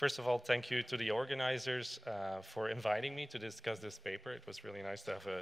first of all, thank you to the organizers uh, for inviting me to discuss this paper. It was really nice to have a,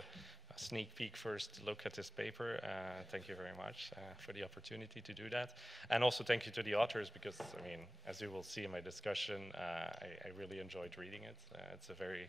a sneak peek first look at this paper. Uh, thank you very much uh, for the opportunity to do that. And also thank you to the authors because, I mean, as you will see in my discussion, uh, I, I, really enjoyed reading it. Uh, it's a very,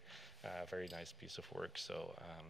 very nice piece of work, so um,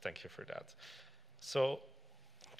thank you for that. So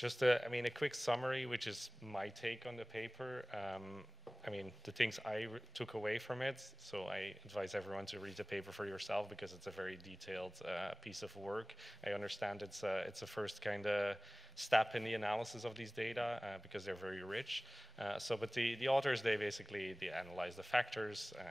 just a, I mean, a quick summary, which is my take on the paper. Um, I mean, the things I took away from it. So I advise everyone to read the paper for yourself because it's a very detailed uh, piece of work. I understand it's a, it's a first kind of step in the analysis of these data uh, because they're very rich. Uh, so, but the, the authors, they basically they analyze the factors, uh,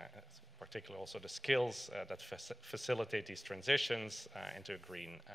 particularly also the skills uh, that facilitate these transitions uh, into green uh,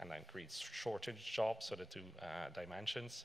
and then green shortage jobs, so the two dimensions,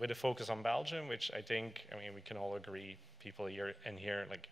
with a focus on Belgium, which I think, I mean, we can all agree, people here and here, like,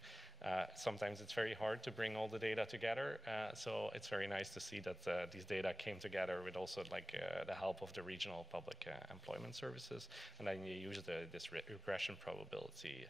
uh, sometimes it's very hard to bring all the data together, uh, so it's very nice to see that uh, these data came together with also like the help of the regional public employment services, and then you use the, this re regression probability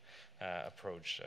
approach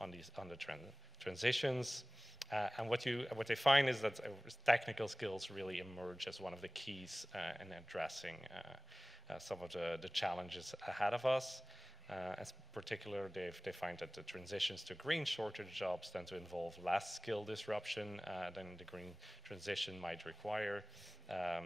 on these on the trend transitions. Uh, and what, you, what they find is that uh, technical skills really emerge as one of the keys uh, in addressing uh, uh, some of the, the, challenges ahead of us. Uh, as particular, they find that the transitions to green shortage jobs tend to involve less skill disruption than the green transition might require. Um,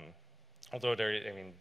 although they, I mean,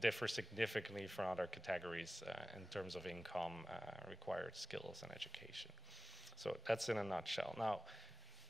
differ significantly from other categories in terms of income, required skills, and education. So that's in a nutshell. Now,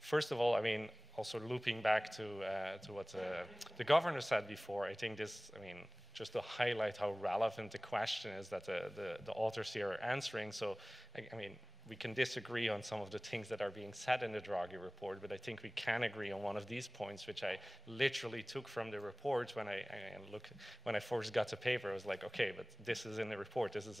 first of all, I mean, also looping back to, uh, to what uh, the governor said before, I think this, I mean, just to highlight how relevant the question is that the, the, the authors here are answering. So, I, I, mean, we can disagree on some of the things that are being said in the Draghi report, but I think we can agree on one of these points, which I literally took from the report when I, I look when I first got the paper. I was like, okay, but this is in the report. This is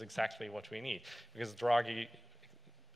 exactly what we need because Draghi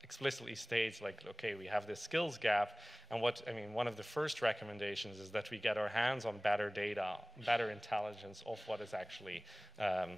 explicitly states like, okay, we have this skills gap, and what, I mean, one of the first recommendations is that we get our hands on better data, better intelligence of what is actually um,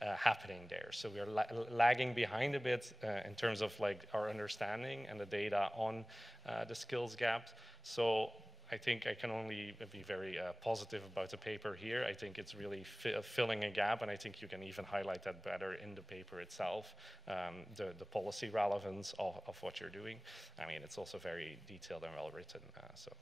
uh, happening there. So we're la lagging behind a bit uh, in terms of like our understanding and the data on uh, the skills gap. So I think I can only be very uh, positive about the paper here. I think it's really fi filling a gap, and I think you can even highlight that better in the paper itself, um, the, the policy relevance of, of, what you're doing. I mean, it's also very detailed and well written. Uh, so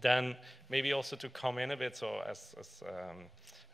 then maybe also to come in a bit, so as, as um,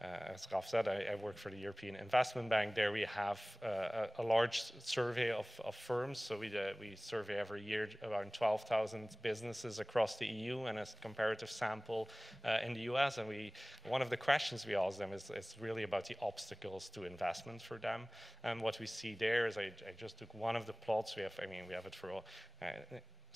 uh, as Raf said, I, I, work for the European Investment Bank. There we have uh, a, a, large survey of, of firms. So we, uh, we survey every year around 12,000 businesses across the EU and a comparative sample uh, in the US. And we, one of the questions we ask them is, is really about the obstacles to investment for them. And what we see there is I, I just took one of the plots. We have, I mean, we have it for all, uh,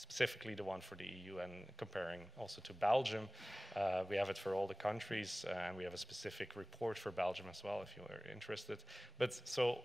specifically the one for the EU and comparing also to Belgium. Uh, we have it for all the countries uh, and we have a specific report for Belgium as well if you are interested. But so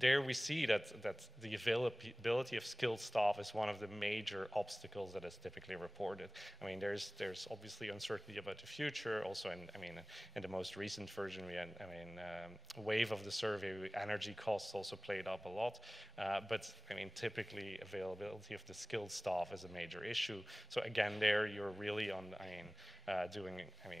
there we see that, that the availability of skilled staff is one of the major obstacles that is typically reported. I mean, there's, there's obviously uncertainty about the future. Also, in, I mean, in the most recent version, we had, I mean, um, wave of the survey, energy costs also played up a lot. Uh, but, I mean, typically availability of the skilled staff is a major issue. So again, there you're really on, I mean, uh, doing, I mean,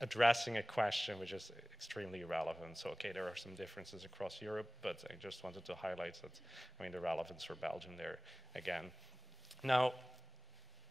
addressing a question which is extremely relevant. So, okay, there are some differences across Europe, but I just wanted to highlight that, I mean, the relevance for Belgium there again. Now,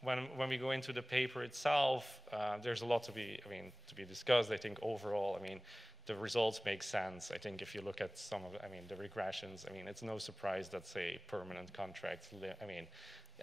when, when we go into the paper itself, uh, there's a lot to be, I mean, to be discussed. I think overall, I mean, the results make sense. I think if you look at some of, I mean, the regressions, I mean, it's no surprise that, say, permanent contracts, I mean,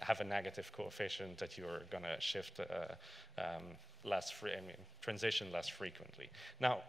have a negative coefficient that you're going to shift uh, um, less free, I mean, transition less frequently. Now,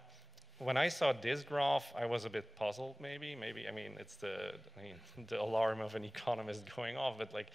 when I saw this graph, I was a bit puzzled. Maybe, maybe I mean it's the I mean, the alarm of an economist going off. But like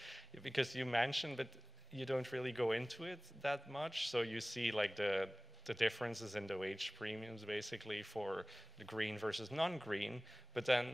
because you mentioned, but you don't really go into it that much. So you see like the the differences in the wage premiums basically for the green versus non-green. But then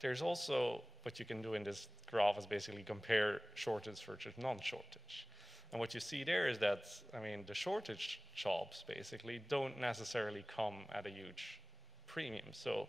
there's also what you can do in this graph is basically compare shortage versus non-shortage. And what you see there is that, I mean, the shortage jobs basically don't necessarily come at a huge premium. So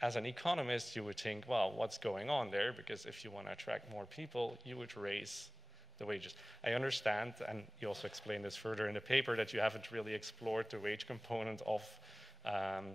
as an economist, you would think, well, what's going on there? Because if you want to attract more people, you would raise the wages. I understand, and you also explain this further in the paper, that you haven't really explored the wage component of um,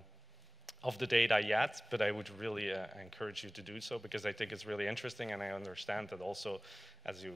of the data yet, but I would really uh, encourage you to do so because I think it's really interesting, and I understand that also, as you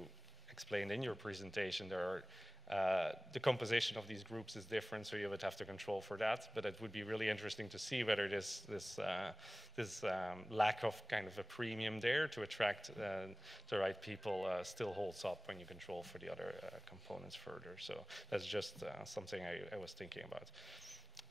explained in your presentation, there are uh, the composition of these groups is different, so you would have to control for that. But it would be really interesting to see whether this this uh, this um, lack of kind of a premium there to attract uh, the right people uh, still holds up when you control for the other uh, components further. So that's just uh, something I, I, was thinking about.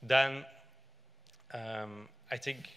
Then um, I think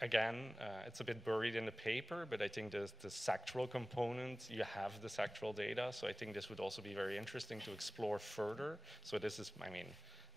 again, uh, it's a bit buried in the paper, but I think the, the sectoral component, you have the sectoral data, so I think this would also be very interesting to explore further. So this is, I mean,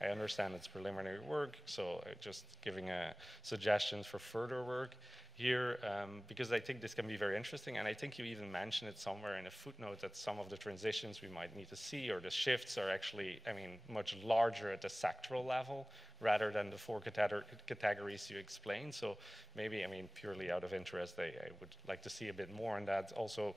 I understand it's preliminary work, so just giving uh, suggestions for further work here um, because I think this can be very interesting. And I think you even mentioned it somewhere in a footnote that some of the transitions we might need to see or the shifts are actually, I mean, much larger at the sectoral level rather than the four categories you explained. So maybe, I mean, purely out of interest, I, I would like to see a bit more on that. Also,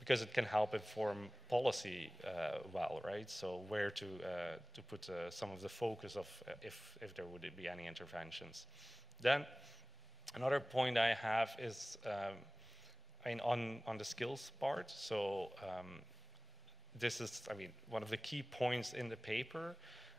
because it can help inform policy uh, well, right? So where to uh, to put uh, some of the focus of uh, if if there would be any interventions. Then Another point I have is um, I mean, on, on the skills part. So um, this is, I mean, one of the key points in the paper.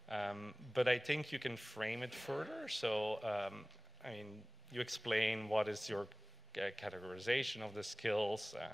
Um, but I think you can frame it further. So, um, I mean, you explain what is your categorization of the skills, uh,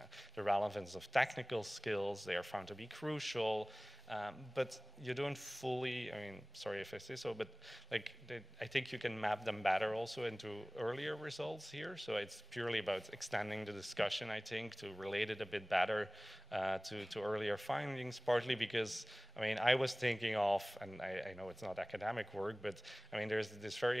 the relevance of technical skills, they are found to be crucial. Um, but you don't fully, I mean, sorry if I say so, but like they, I think you can map them better also into earlier results here. So it's purely about extending the discussion, I think, to relate it a bit better uh, to, to earlier findings, partly because, I mean, I was thinking of, and I, I, know it's not academic work, but I mean, there's this very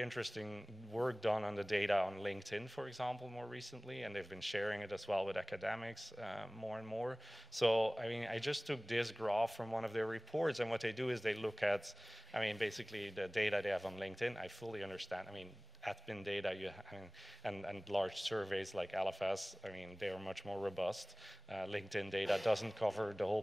interesting work done on the data on LinkedIn, for example, more recently, and they've been sharing it as well with academics uh, more and more. So, I mean, I just took this graph from one of their reports, and what they do is they look at, I mean, basically the data they have on LinkedIn. I fully understand. I mean, admin data you, I mean, and, and large surveys like LFS, I mean, they are much more robust. Uh, LinkedIn data doesn't cover the whole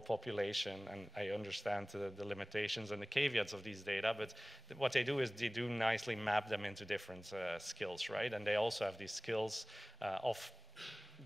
population, and I understand the, the, limitations and the caveats of these data, but th what they do is they do nicely map them into different uh, skills, right? And they also have these skills uh, of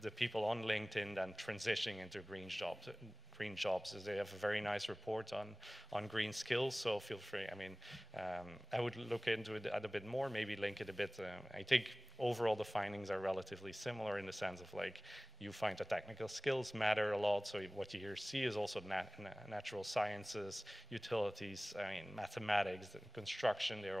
the people on LinkedIn then transitioning into green jobs, green jobs they have a very nice report on, on green skills, so feel free. I mean, um, I would look into it a bit more, maybe link it a bit. Uh, I think overall the findings are relatively similar in the sense of like you find the technical skills matter a lot. So what you here see is also nat natural sciences, utilities, I mean mathematics, construction. They're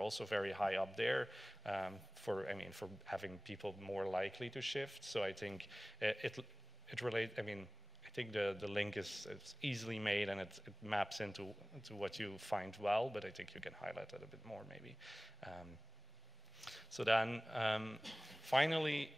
also very high up there um, for I mean for having people more likely to shift. So I think it it, it relates. I mean think the, the link is it's easily made and it, it maps into, into what you find well, but I think you can highlight that a bit more maybe. Um, so then um, finally,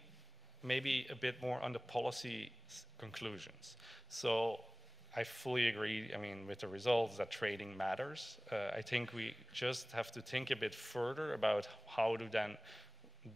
maybe a bit more on the policy conclusions. So I fully agree, I mean, with the results that trading matters. Uh, I think we just have to think a bit further about how to then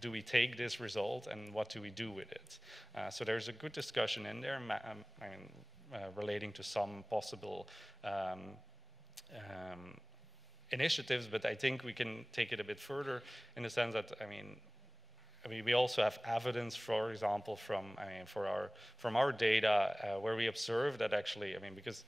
do we take this result and what do we do with it? Uh, so there's a good discussion in there um, I mean, uh, relating to some possible um, um, initiatives, but I think we can take it a bit further in the sense that, I mean, I mean, we also have evidence, for example, from I mean, for our from our data uh, where we observe that actually, I mean, because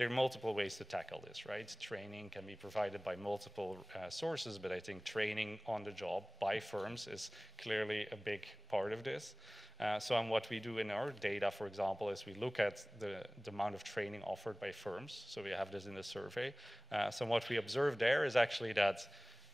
there are multiple ways to tackle this, right? Training can be provided by multiple uh, sources, but I think training on the job by firms is clearly a big part of this. Uh, so, and what we do in our data, for example, is we look at the, the amount of training offered by firms. So we have this in the survey. Uh, so what we observe there is actually that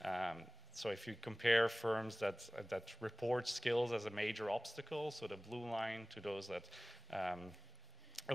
um, so if you compare firms that, that report skills as a major obstacle, so the blue line to those that um,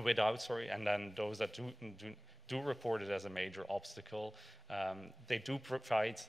without, sorry, and then those that do, do, do report it as a major obstacle, um, they do provide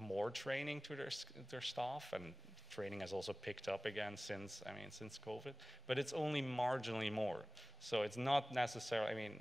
more training to their, their staff, and training has also picked up again since, I mean, since COVID, but it's only marginally more. So it's not necessarily, I mean,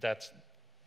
that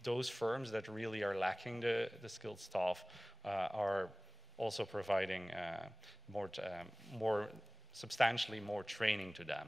those firms that really are lacking the, the skilled staff uh, are also providing uh, more, um, more, substantially more training to them.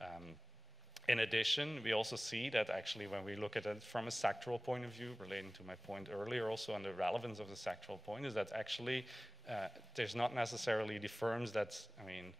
Um, in addition, we also see that actually when we look at it from a sectoral point of view, relating to my point earlier also on the relevance of the sectoral point, is that actually uh, there's not necessarily the firms that, I mean,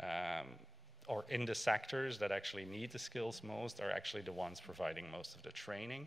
um, or in the sectors that actually need the skills most are actually the ones providing most of the training.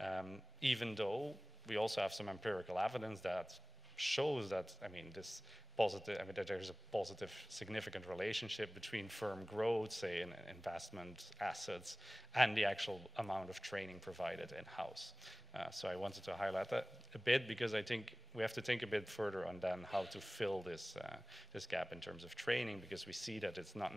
Um, even though we also have some empirical evidence that shows that, I mean, this positive, I mean, there's a positive, significant relationship between firm growth, say, in investment assets, and the actual amount of training provided in-house. Uh, so I wanted to highlight that a bit because I think we have to think a bit further on then how to fill this, uh, this gap in terms of training because we see that it's not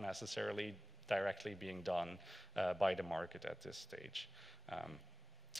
necessarily directly being done uh, by the market at this stage. Um,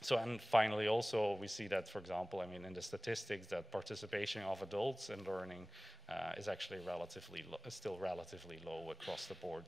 so and finally also we see that for example I mean in the statistics that participation of adults in learning uh, is actually relatively still relatively low across the board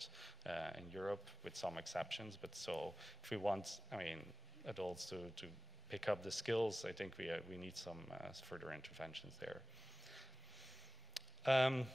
uh, in Europe with some exceptions but so if we want I mean adults to, to pick up the skills I think we, uh, we need some uh, further interventions there. Um,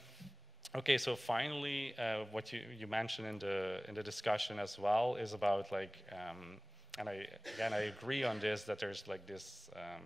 Okay, so finally, uh, what you, you mentioned in the in the discussion as well is about like um, and I, again, I agree on this, that there's like this, um,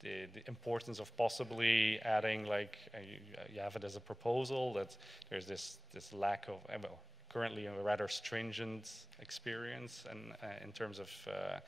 the, the, importance of possibly adding like, uh, you, you, have it as a proposal that there's this, this lack of, uh, well, currently a rather stringent experience and uh, in terms of uh,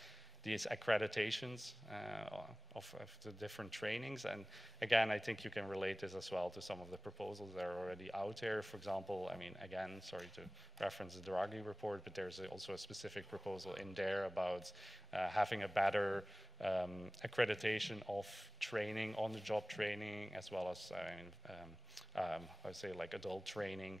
these accreditations uh, of, of, the different trainings. And again, I think you can relate this as well to some of the proposals that are already out there. For example, I mean, again, sorry to reference the Draghi report, but there's also a specific proposal in there about uh, having a better um, accreditation of training, on-the-job training, as well as, I mean, um, um, I would say like adult training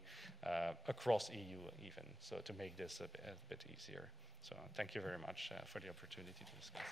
uh, across EU even, so to make this a, a bit easier. So thank you very much uh, for the opportunity to discuss.